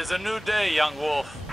is a new day, young wolf.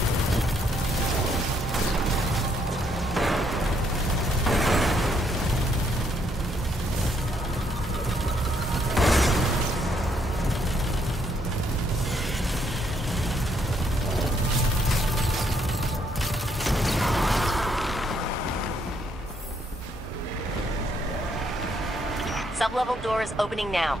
Sublevel door is opening now.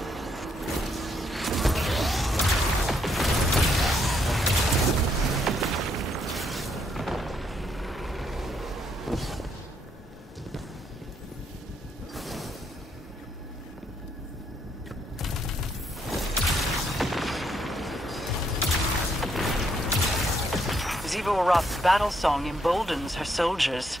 Arath's battle song emboldens her soldiers.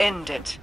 End it.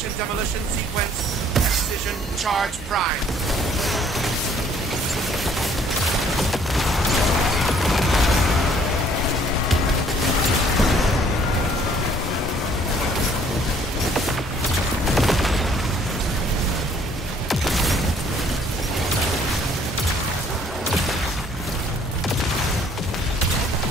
Creation demolition sequence. Excision charge prime.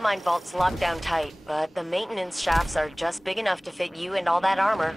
Submind vault's locked down tight, but the maintenance shafts are just big enough to fit you and all that armor.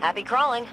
Happy crawling.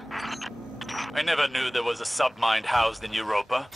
I never knew there was a submind housed in Europa.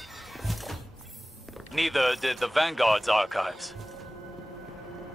Neither did the Vanguard's archives.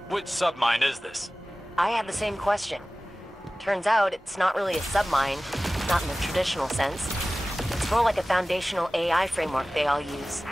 Which submind is this? I had the same question. Turns out it's not really a submind, not in the traditional sense. It's more like a foundational AI framework they all use.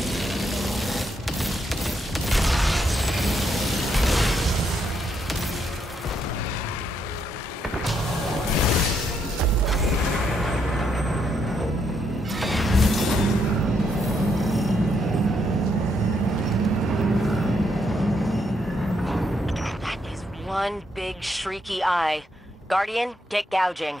One big shrieky eye. Guardian, get gouging.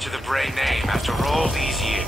To the Bray name after all these years.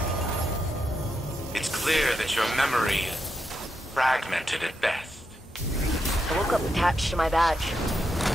It's clear that your memory is fragmented at best. I woke up attached to my badge.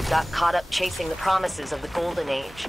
Got caught up chasing the promises of the Golden Age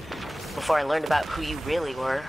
before I learned about who you really were.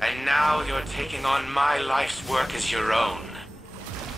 And now you're taking on my life's work as your own.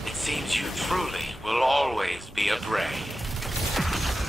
It seems you truly will always be a Bray.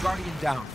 Guardian down.